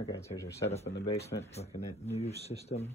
Okay, so here's our setup in the basement, looking at new system.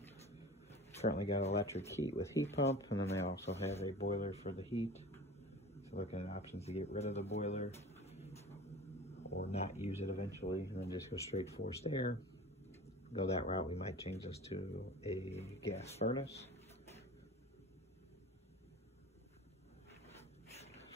Currently got electric heat with heat pump, and then they also have a boiler for the heat. So looking at options to get rid of the boiler or not use it eventually, and then just go straight forced air. Go that route, we might change this to a gas furnace.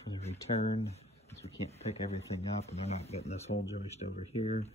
For the return, since we can't pick everything up, and I'm not getting this whole joist over here,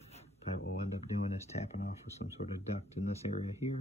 what we'll end up doing is tapping off with some sort of duct in this area here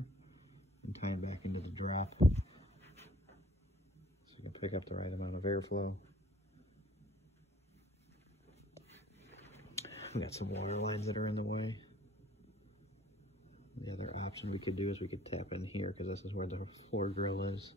and tying back into the drop so you can pick up the right amount of airflow. We got some water lines that are in the way. The other option we could do is we could tap in here because this is where the floor grill is.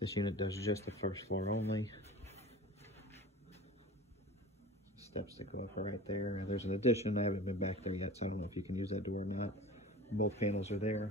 This unit does just the first floor only. Steps that go up right there. There's an addition. I haven't been back there yet, so I don't know if you can use that door or not. Both panels are there.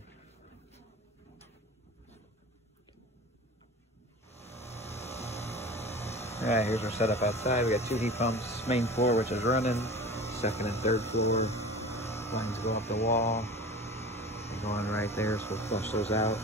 All right, here's our setup outside. We got two heat pumps, main floor, which is running, second and third floor. Lines go up the wall. They're going right there, so we'll flush those out.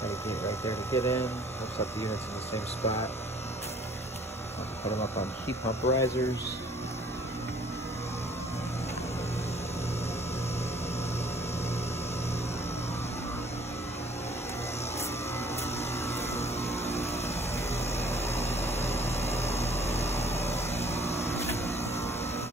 Got a gate right there to get in. Hooks up the units in the same spot. Put them up on heat pump risers.